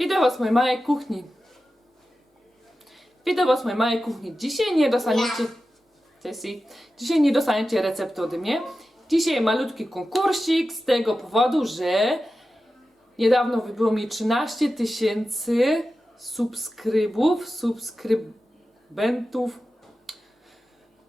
Witam Was w mojej małej kuchni. Witam Was w mojej małej kuchni. Dzisiaj nie dostaniecie... Cześć. Dzisiaj nie dostaniecie recepty ode mnie. Dzisiaj malutki konkursik z tego powodu, że niedawno wybyło mi 13 tysięcy subskrybów, subskrybentów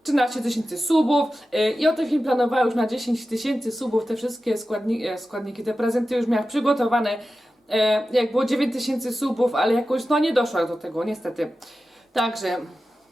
13 tysięcy subów yy, i o ten film planowała już na 10 tysięcy subów, te wszystkie składniki, e, składniki, te prezenty już miałam przygotowane, jak było 9 tysięcy subów, ale jakoś no nie doszła do tego niestety. Także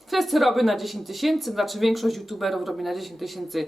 wszyscy robią na 10 tysięcy, znaczy większość youtuberów robi na 10 tysięcy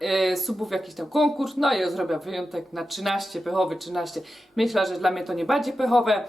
e, subów jakiś tam konkurs, no i ja zrobię wyjątek na 13, pechowy 13. Myślę, że dla mnie to nie będzie pechowe.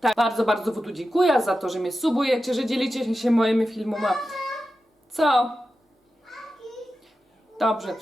Tak, bardzo, bardzo Wam dziękuję za to, że mnie subujecie, że dzielicie się moimi filmami. Co? Dobrze.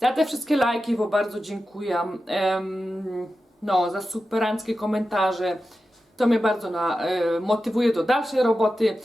Za te wszystkie lajki, bo bardzo dziękuję. Em, no, za superanckie komentarze. To mnie bardzo na, e, motywuje do dalszej roboty.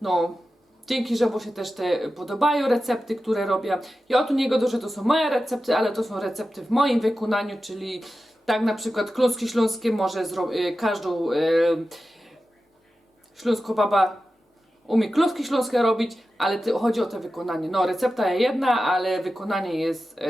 No, dzięki, że Wam się też te podobają recepty, które robię. Ja tu nie godzę, że to są moje recepty, ale to są recepty w moim wykonaniu, czyli tak na przykład kluski śląskie może e, każdą e, śląską baba umie kluski śląskie robić, ale chodzi o to wykonanie. No, recepta jedna, ale wykonanie jest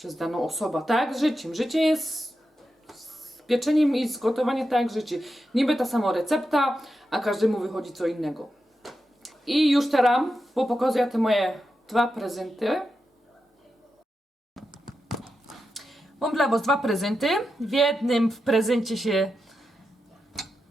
przez daną osobę, tak? Z życiem. Życie jest z pieczeniem i z gotowaniem tak jak życie. Niby ta sama recepta, a każdemu wychodzi co innego. I już teraz, bo pokazuję te moje dwa prezenty. Mam dla Was dwa prezenty. W jednym w prezencie się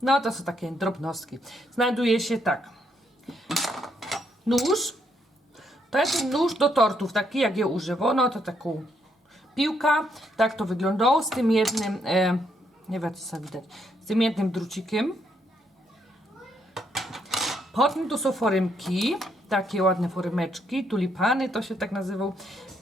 no to są takie drobnostki. Znajduje się tak. Nóż. To jest nóż do tortów, taki jak je używano. To taką piłka. Tak to wyglądało z tym jednym, e, nie wiem co widać, z tym jednym drucikiem. Potem tu są foremki, takie ładne foremeczki, tulipany to się tak nazywał.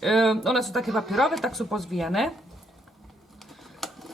E, one są takie papierowe, tak są pozwijane.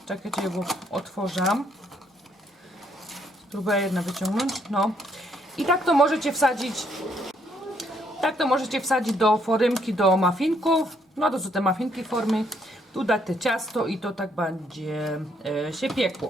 Czekajcie, ja go otworzę. Próbuję jedna wyciągnąć, no. I tak to możecie wsadzić, tak to możecie wsadzić do foremki, do mafinków. No to są te mafinki formy. Tu te ciasto i to tak będzie e, się piekło.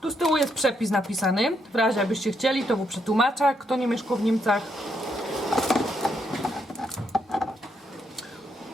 Tu z tyłu jest przepis napisany. W razie abyście chcieli, to w przetłumacza, kto nie mieszka w Niemcach.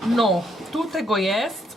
No, tu tego jest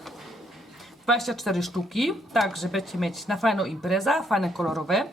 24 sztuki, tak, że będziecie mieć na fajną imprezę, fajne kolorowe.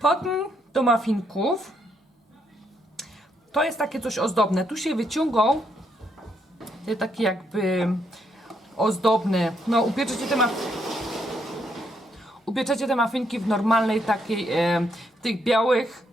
Potem do mafinków. To jest takie coś ozdobne. Tu się wyciągą te takie jakby ozdobne. No, upieczecie te, ma te mafinki w normalnej takiej, e, w tych białych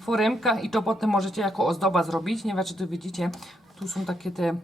foremkach i to potem możecie jako ozdoba zrobić. Nie wiem, czy tu widzicie. Tu są takie te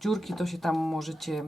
dziurki, to się tam możecie.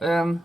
em,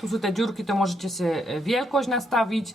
tu są te dziurki, to możecie sobie e, wielkość nastawić.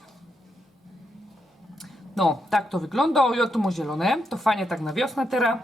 No, tak to wygląda. O, ja tu ma zielone. To fajnie tak na wiosnę teraz.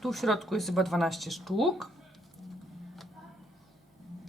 Tu w środku jest chyba 12 sztuk.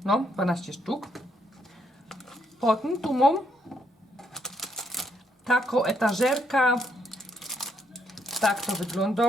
No, 12 sztuk. Potem tu mam taką etażerkę. Tak to wygląda.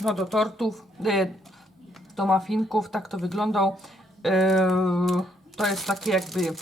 No do tortów, y, do mafinków, tak to wygląda. Yy, to jest takie jakby,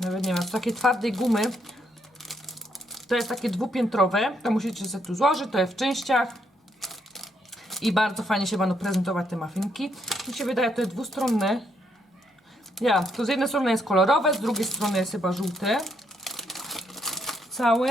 nawet nie wiem, z takiej twardej gumy. To jest takie dwupiętrowe. To musicie sobie tu złożyć, to jest w częściach. I bardzo fajnie się będą prezentować te mafinki. Mi się wydaje, to jest dwustronne. Ja, to z jednej strony jest kolorowe, z drugiej strony jest chyba żółte. Całe.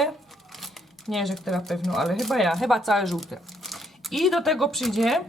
Nie wiem, że teraz pewno, ale chyba ja, chyba całe żółte. I do tego przyjdzie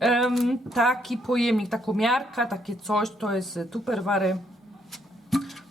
em, taki pojemnik, taką miarka, takie coś, to jest tupperwary.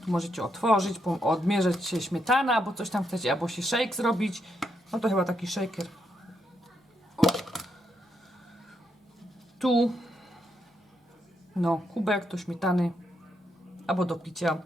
Tu możecie otworzyć, odmierzyć się śmietana, albo coś tam chcecie, albo się shake zrobić. No to chyba taki shaker. O. Tu no, kubek do śmietany albo do picia.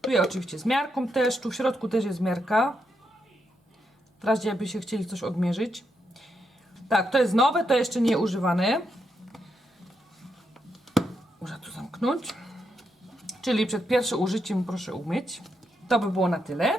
Tu jest oczywiście z miarką też, tu w środku też jest miarka. W razie jakby się chcieli coś odmierzyć. Tak, to jest nowe, to jeszcze nie używane. Muszę tu zamknąć. Czyli przed pierwszym użyciem proszę umyć. To by było na tyle.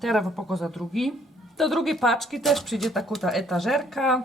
Teraz wypoko za drugi. Do drugiej paczki też przyjdzie taka ta etażerka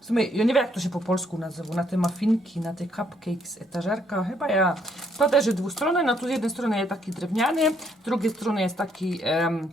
W sumie, ja nie wiem jak to się po polsku nazywa, na te muffinki, na te cupcakes, etażerka, chyba ja. To też jest dwustronny, no tu z jednej strony jest taki drewniany, z drugiej strony jest taki em,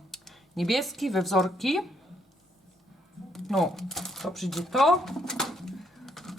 niebieski we wzorki. No, to przyjdzie to.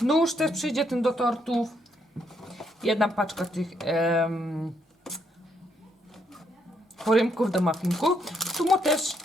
Nóż też przyjdzie ten do tortów. Jedna paczka tych em, foremków do muffinków. Tu ma też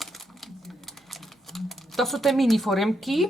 to są te mini foremki.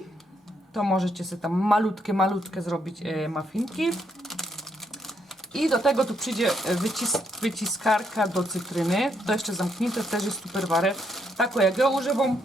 To możecie sobie tam malutkie, malutkie zrobić e, muffinki. I do tego tu przyjdzie e, wycis wyciskarka do cytryny. To jeszcze zamknięte, też jest super ware. Taką jak ja używam.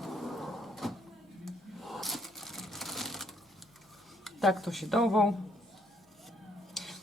Tak to się dową.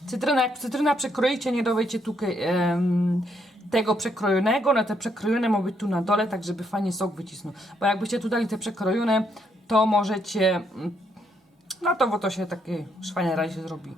Cytryna, jak cytryna przekroicie, nie dawajcie tutaj em, tego przekrojonego, na te przekrojone ma być tu na dole, tak żeby fajnie sok wycisnął. Bo jakbyście tu dali te przekrojone, to możecie, mm, no to bo to się takie szwaniara się zrobi.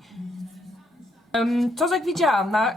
Co jak widziałam, na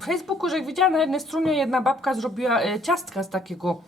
Facebooku, że jak widziałam na jednej stronie jedna babka zrobiła e, ciastka z takiego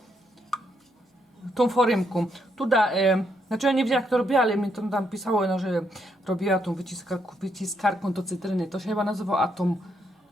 tą forymką. Tu da, e, znaczy ja nie wiedziałam jak to robiła, ale mi to tam pisało, no, że robiła tą wyciskarką, wyciskarką do cytryny. To się chyba nazywa atom,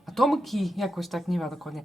atomki, jakoś tak, nie wiem dokładnie.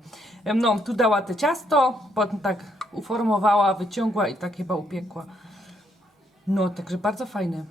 No, tu dała te ciasto, potem tak uformowała, wyciągła i tak chyba upiekła. No, także bardzo fajne.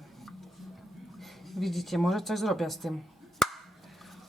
Widzicie, może coś zrobię z tym.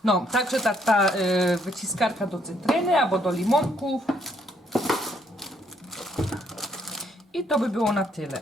No, także ta, ta y, wyciskarka do cytryny albo do limonków. I to by było na tyle.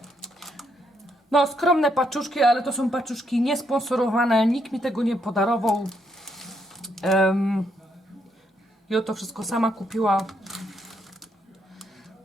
No, skromne paczuszki, ale to są paczuszki niesponsorowane. Nikt mi tego nie podarował. Um, ja to wszystko sama kupiła.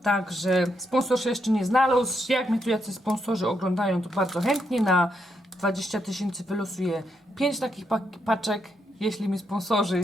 Także sponsor się jeszcze nie znalazł. Jak mnie tu jacyś sponsorzy oglądają, to bardzo chętnie na 20 tysięcy wylosuję 5 takich paczek, jeśli mi sponsorzy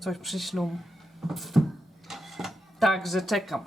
coś przyślą. Także czekam.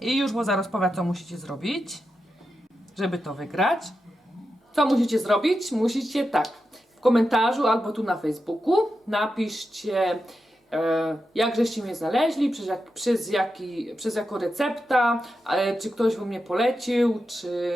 I już mu zaraz powiem, co musicie zrobić, żeby to wygrać. Co musicie zrobić? Musicie tak, w komentarzu albo tu na Facebooku napiszcie, e, jak żeście mnie znaleźli, przez, jak, przez, jaki, przez jaką recepta, e, czy ktoś wam mnie polecił, czy,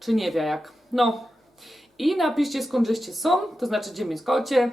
czy nie wie jak. No. I napiszcie skąd żeście są, to znaczy gdzie mieszkacie.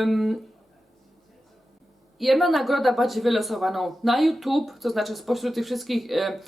Ym, Jedna nagroda będzie wylosowaną na YouTube, to znaczy spośród tych wszystkich e,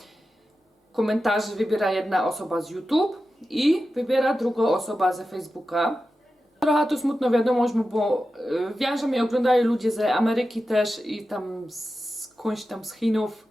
komentarzy wybiera jedna osoba z YouTube i wybiera druga osoba ze Facebooka. Trochę tu smutno wiadomość, bo e, wiem, że mnie oglądają ludzie z Ameryki też i tam skądś tam z Chinów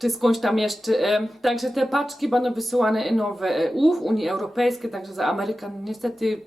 czy skądś tam jeszcze. E, także te paczki będą wysyłane ino w EU, w Unii Europejskiej, także za Amerykan niestety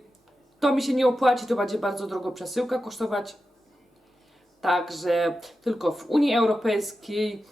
to mi się nie opłaci, to będzie bardzo drogo przesyłka kosztować. Także tylko w Unii Europejskiej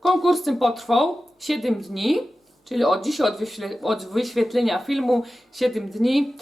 konkurs ten potrwał 7 dni, czyli od dzisiaj, od, wyśle, od wyświetlenia filmu 7 dni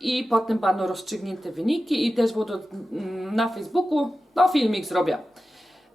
i potem będą rozstrzygnięte wyniki i też będą mm, na Facebooku, no filmik zrobię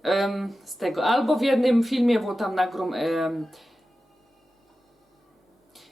em, z tego, albo w jednym filmie, bo tam nagrom em,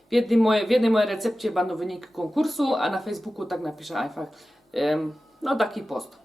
w jednej, w jednej mojej recepcie będą wyniki konkursu, a na Facebooku tak napiszę einfach, em, no taki post.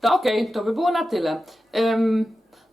To okej, to by było na tyle. Em,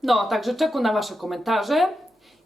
no, także czekam na Wasze komentarze